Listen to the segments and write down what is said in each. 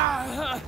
Ah!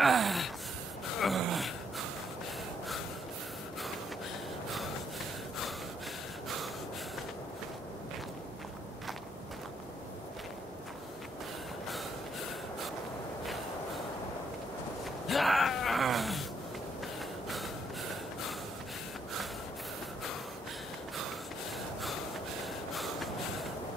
Ah!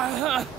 Ah!